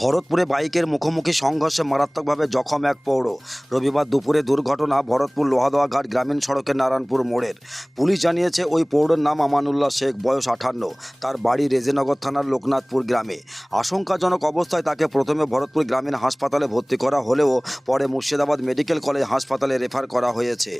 ভরতপুরে বাইকের মুখোমুখি সংঘর্ষে মারাত্মকভাবে জখম এক পৌর। রবিবার দুপুরে দুর্ঘটনা ভরতপুর লোহাদোয়া ঘাট গ্রামীণ সড়কের নারায়ণপুর মোড়ের। পুলিশ জানিয়েছে ওই পৌরের নাম আমানুল্লাহ শেখ, বয়স আঠান্ন। তার বাড়ি রেজেনগর থানার লোকনাথপুর গ্রামে। আশঙ্কাজনক অবস্থায় তাকে প্রথমে ভরতপুর গ্রামীণ হাসপাতালে ভর্তি করা হলেও পরে মুর্শিদাবাদ মেডিকেল কলেজ হাসপাতালে রেফার করা হয়েছে।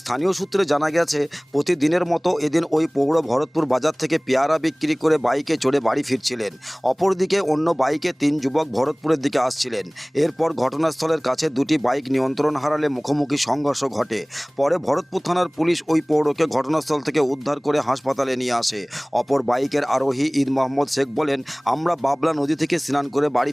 স্থানীয় সূত্রে জানা গেছে, প্রতিদিনের মতো এদিন ওই পৌর ভরতপুর বাজার থেকে পেয়ারা বিক্রি করে বাইকে চড়ে বাড়ি ফিরছিলেন। অপরদিকে অন্য বাইকে তিন যুবক ভরতপুরের দিকে আসছিলেন। এরপর ঘটনাস্থলের কাছে দুটি বাইক নিয়ন্ত্রণ হারালে মুখোমুখি সংঘর্ষ ঘটে। পরে ভরতপুর থানার পুলিশ ওই পৌরকে ঘটনাস্থল থেকে উদ্ধার করে হাসপাতালে নিয়ে আসে। অপর বাইকের আরোহী ঈদ মোহাম্মদ শেখ বলেন, আমরা বাবলা নদী থেকে স্নান করে বাড়ি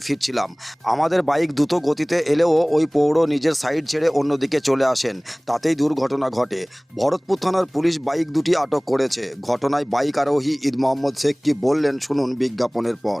ফিরছিলাম। আমাদের বাইক দ্রুত গতিতে এলেও ওই পৌর নিজের সাইড ছেড়ে অন্যদিকে চলে আসেন। তাতেই দুর্ঘটনা ঘটে। ভরতপুর থানার পুলিশ বাইক দুটি আটক করেছে। ঘটনায় বাইক আরোহী ঈদ মোহাম্মদ শেখ কি বললেন শুনুন বিজ্ঞাপনের পর।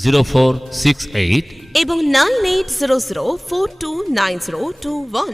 zero four six eight এবং nine eight zero zero four two nine zero two one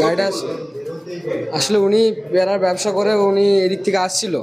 গাড়িটা আসলে উনি বেড়ার ব্যবসা করে উনি এদিক থেকে আসছিল।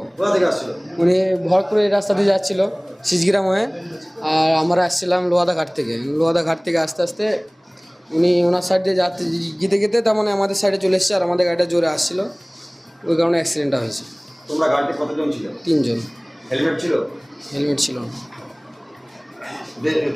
উনি ভরতপুরে এই রাস্তা দিয়ে যাচ্ছিল সিজগ্রাম হয়ে। আর আমরা আসছিলাম লোহাদা ঘাট থেকে। লোহাদা ঘাট থেকে আস্তে আস্তে উনি ওনার সাইড দিয়ে যাতে যেতে যেতে তার মানে আমাদের সাইডে চলে এসছে আর আমাদের গাড়িটা জোরে আসছিল। ওই কারণে অ্যাক্সিডেন্টটা হয়েছে। তোমরা গাড়িতে কতজন ছিল? তিনজন। হেলমেট ছিল? হেলমেট ছিল। না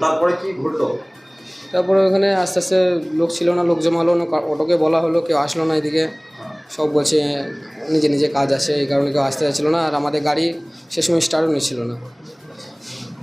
তারপরে কি ঘটলো? তারপরে ওখানে আস্তে আস্তে লোক ছিল না লোক জমালো না অটোকে বলা হলো কেউ আসলো না এদিকে। সব বলছে নিজে নিজে কাজ আছে এই কারণে কেউ আসতে চাচ্ছিলো না। আর আমাদের গাড়ি সে সময় স্টার্টও নিচ্ছিল না।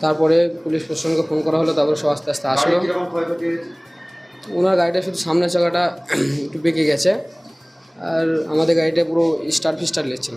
তারপরে পুলিশ প্রশাসনকে ফোন করা হলো তারপরে সব আস্তে আস্তে আসলো। ওনার গাড়িটা শুধু সামনের চাকাটা একটু বেঁকে গেছে। আর আমাদের গাড়িটা পুরো স্টার ফিস্টার লেগছিল।